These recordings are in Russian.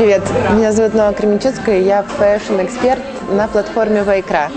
Привет, меня зовут Ноа Кременчуцкая, я fashion-эксперт на платформе Вайкра.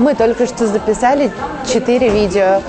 Мы только что записали 4 видео,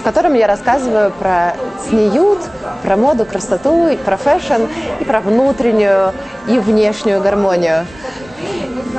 в котором я рассказываю про снеют, про моду, красоту, про fashion и про внутреннюю и внешнюю гармонию.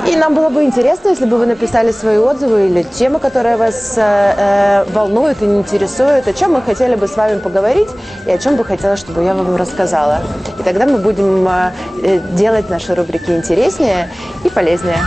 И нам было бы интересно, если бы вы написали свои отзывы или темы, которые вас э, э, волнуют и интересуют, о чем мы хотели бы с вами поговорить и о чем бы хотела, чтобы я вам рассказала. И тогда мы будем э, делать наши рубрики интереснее и полезнее.